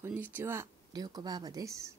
こんにちは、りょうこばあばです。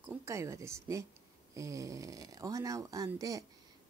今回はですね、えーお花を編んで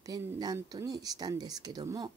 ペンダントにしたんですけども、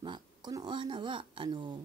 まあ、このお花はあの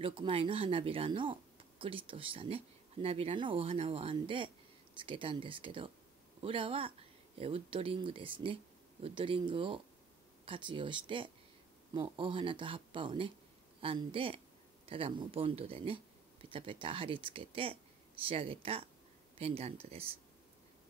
6枚の花びらのぷっくりとしたね花びらのお花を編んでつけたんですけど裏はえウッドリングですねウッドリングを活用してもうお花と葉っぱをね編んでただもうボンドでねペタペタ貼り付けて仕上げたペンダントです。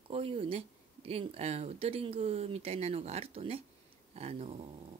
こういうねリンあウッドリングみたいなのがあるとねあの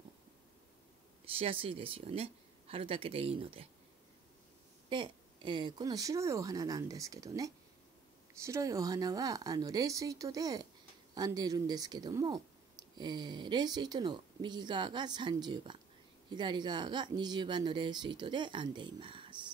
しやすいですよね。貼るだけでいいので。で、えーこの白いお花なんですけどね。白いお花はあのレース糸で編んでいるんですけども、えーレース糸の右側が30番左側が20番のレース糸で編んでいます。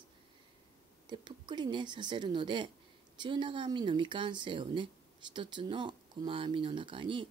でぷっくりねさせるので中長編みの未完成をね一つの細編みの中に、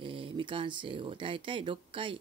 えー未完成をだいたい6回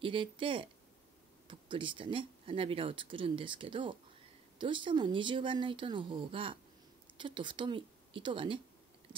入れてぷっくりしたね花びらを作るんですけどどうしても20番の糸の方がちょっと太み糸がね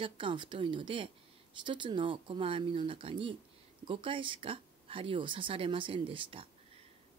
若干太いので一つの細編みの中に5回しか針を刺されませんでした。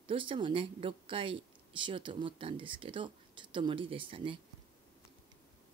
どうしてもね6回しようと思ったんですけどちょっと無理でしたね。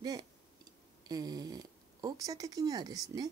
で、えー大きさ的にはですね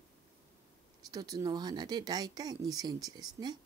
一つのお花でだいたい2センチですね。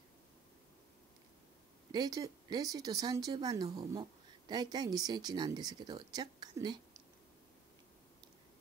レースレース糸30番の方もだいたい2センチなんですけど若干ね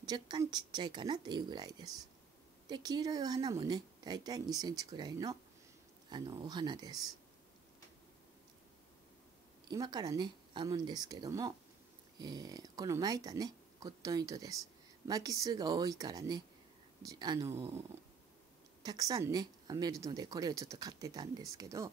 若干ちっちゃいかなというぐらいです。で黄色いお花もねだいたい2センチくらいのあのお花です。今からね編むんですけども、えーこの巻いたねコットン糸です。巻き数が多いからねあのたくさんね編めるのでこれをちょっと買ってたんですけど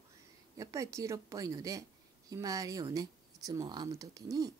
やっぱり黄色っぽいのでひまわりをねいつも編む時に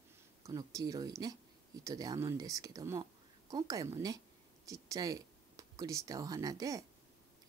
この黄色いね糸で編むんですけども今回もねちっちゃいぷっくりしたお花で、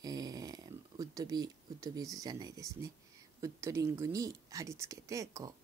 えーウッドビウッドビーズじゃないですね。ウッドリングに貼り付けてこう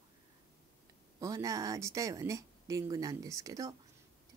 お花自体はねリングなんですけどちょっ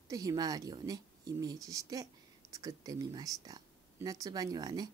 とひまわりをねイメージして作ってみました。夏場にはね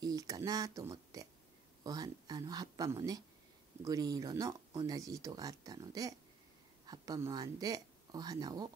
いいかなと思っておはあの葉っぱもねグリーン色の同じ糸があったので葉っぱも編んでお花を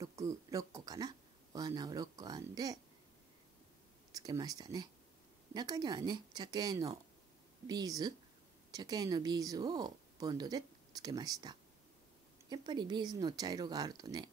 6, 6個かなお花を6個編んでつけましたね。中にはね茶系のビーズ茶系のビーズをボンドでつけました。やっぱりビーズの茶色があるとね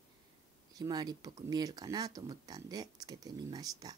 ひまわりっぽく見えるかなと思ったんでつけてみました。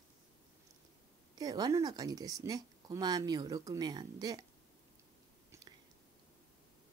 で輪の中にですね細編みを6目編んで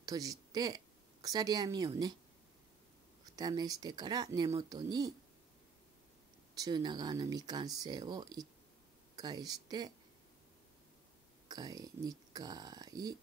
閉じて鎖編みをね2目してから根元に中長の未完成を1回して1回2回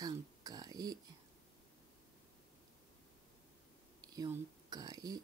3回4回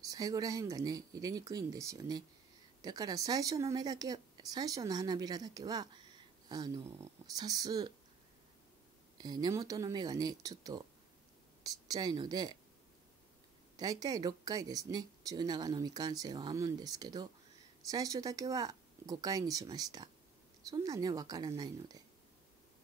最後らへんがね入れにくいんですよね。だから最初の目だけ最初の花びらだけはあの刺す、え根元の目がねちょっとちっちゃいのでだいたい6回ですね。中長の未完成を編むんですけど最初だけは5回にしました。そんなねわからないので。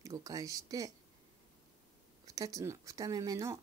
5回して2つの2目目の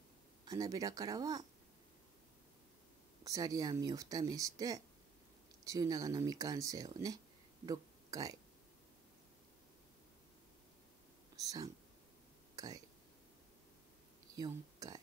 花びらからは鎖編みを2目して中長の未完成をね6回3回4回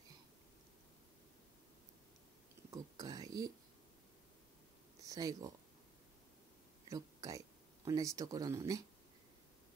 5回最後6回。同じところのね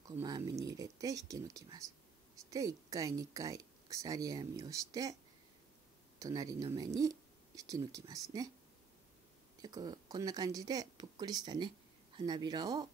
細編みに入れて引き抜きます。そして1回2回鎖編みをして隣の目に引き抜きますね。でここんな感じでぷっくりしたね花びらを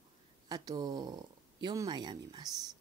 あと4枚編みます。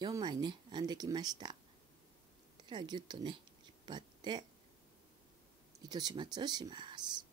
4枚ね編んできました。たらギュッとね引っ張って糸始末をします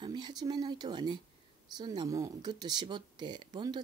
編み始めの糸はねそんなもうぐっと絞ってボンド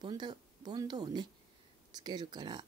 ボンドボンドをねつけるから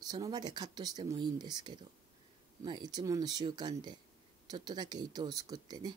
その場でカットしてもいいんですけどまあいつもの習慣でちょっとだけ糸をすくってね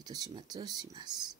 糸始末をします。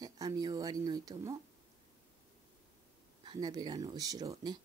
で編み終わりの糸も花びらの後ろをね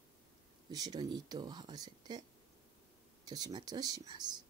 後ろに糸を合わせて糸始末をします。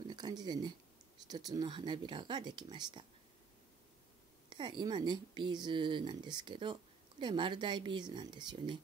こんな感じでね一つの花びらができましたで今ねビーズなんですけどこれ丸大ビーズなんですよね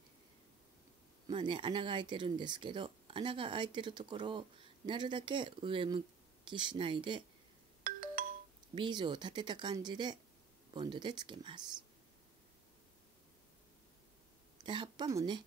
まあね穴が開いてるんですけど穴が開いてるところをなるだけ上向きしないでビーズを立てた感じでボンドでつけます。で葉っぱもね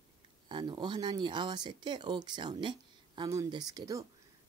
あのお花に合わせて大きさをね編むんですけど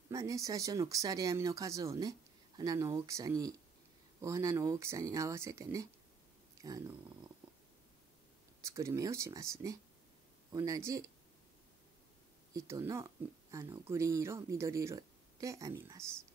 まあね最初の鎖編みの数をね花の大きさにお花の大きさに合わせてねあの作り目をしますね。同じ糸のあのグリーン色緑色で編みます。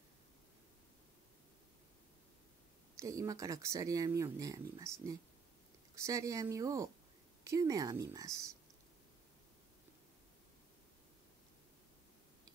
で今から鎖編みをね編みますね。鎖編みを9目編みます。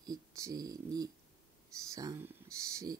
1 2 3 4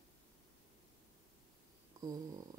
5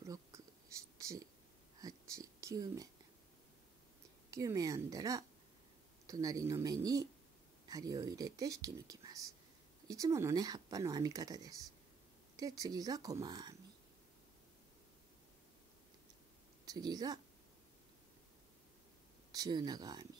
6 7 8 9目9目編んだら隣の目に針を入れて引き抜きます。いつものね葉っぱの編み方です。で次が細編み。次が中長編み。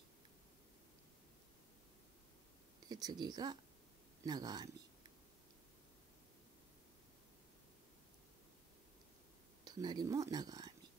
で次が長編み。隣も長編み。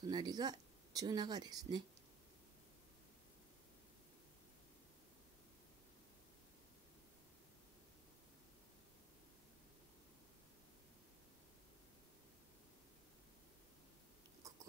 隣が中長ですね。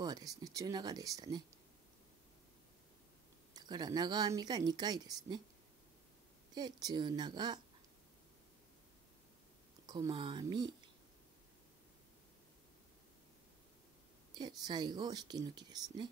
こはですね中長でしたね。だから長編みが2回ですね。で中長細編み。で最後引き抜きですね。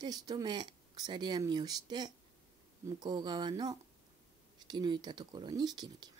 で1目鎖編みをして向こう側の引き抜いたところに引き抜きます。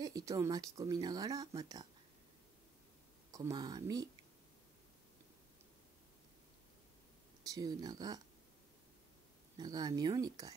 で糸を巻き込みながらまた細編み。中長長編みを2回。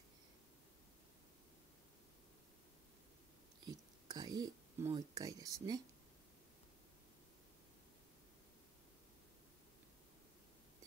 1回もう1回ですね。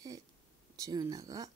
で中長。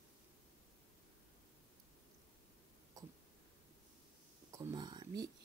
細編み。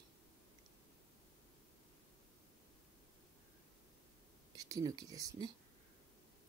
引き抜きですね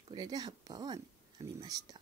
これで葉っぱを編みました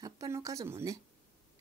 葉っぱの数もね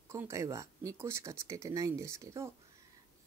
今回は2個しかつけてないんですけど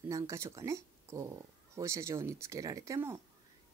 何箇所かねこう放射状につけられても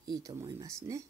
いいと思いますね。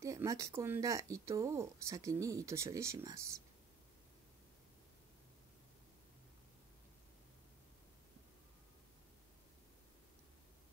で巻き込んだ糸を先に糸処理します。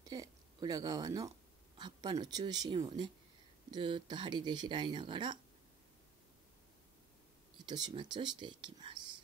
で裏側の葉っぱの中心をねずっと針で開いながら糸始末をしていきます。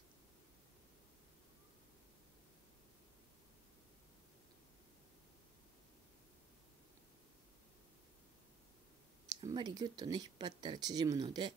あんまりギュッとね引っ張ったら縮むので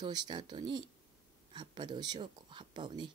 通した後に葉っぱ同士をこう葉っぱをね引っ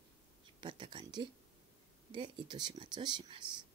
張った感じで糸始末をします。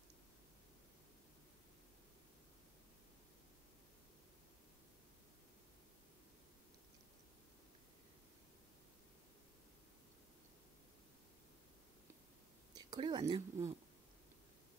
これはねもう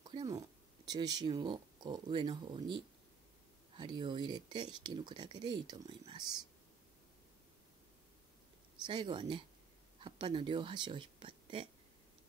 これも中心をこう上の方に針を入れて引き抜くだけでいいと思います。最後はね葉っぱの両端を引っ張って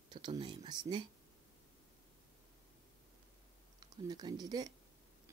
整えますね。こんな感じで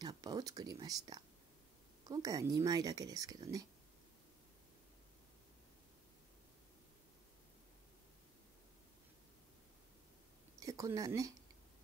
葉っぱを作りました。今回は2枚だけですけどねでこんなね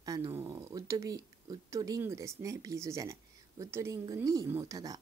あのウッドビウッドリングですね。ビーズじゃない。ウッドリングにもうただ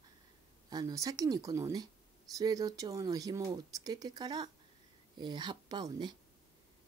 あの先にこのねスウェード調の紐をつけてから、えー、葉っぱをね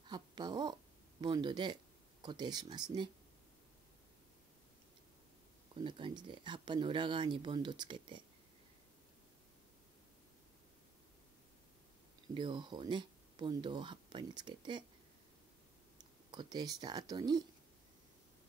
葉っぱをボンドで固定しますね。こんな感じで葉っぱの裏側にボンドつけて両方ねボンドを葉っぱにつけて固定した後に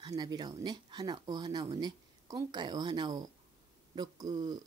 花びらをね花お花をね今回お花を 6,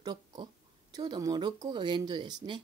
6個？ちょうどもう6個が限度ですね。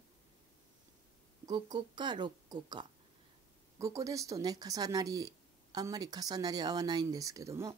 5個か6個か。5個ですとね重なりあんまり重なり合わないんですけども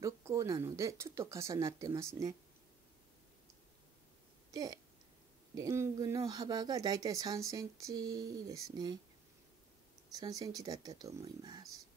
6個なのでちょっと重なってますね。でレングの幅がだいたい3センチですね。3センチだったと思います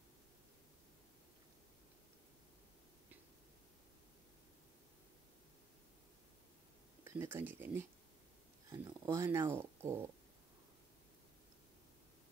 こんな感じでね。あのお花をこ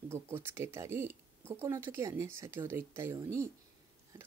う5個つけたり5個の時はね先ほど言ったように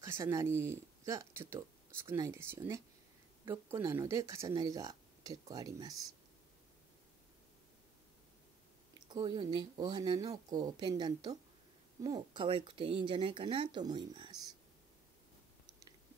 重なりがちょっと少ないですよね。6個なので重なりが結構あります。こういうねお花のこうペンダントも可愛くていいんじゃないかなと思います。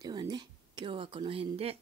ではね今日はこの辺で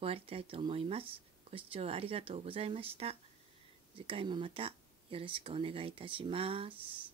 終わりたいと思います。ご視聴ありがとうございました。次回もまたよろしくお願いいたします。